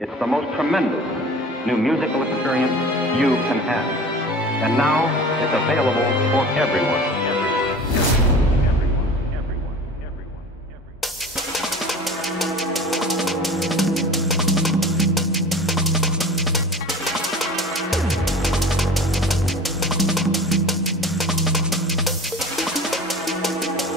It's the most tremendous new musical experience you can have. And now it's available for everyone.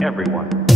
Everyone.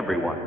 Everyone.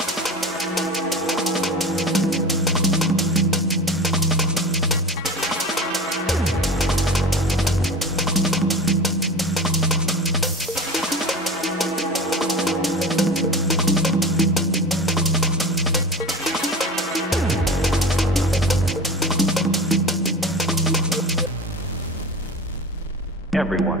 Everyone.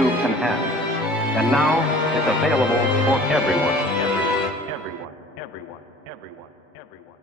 You can have. And now it's available for everyone. everyone. Everyone, everyone, everyone, everyone.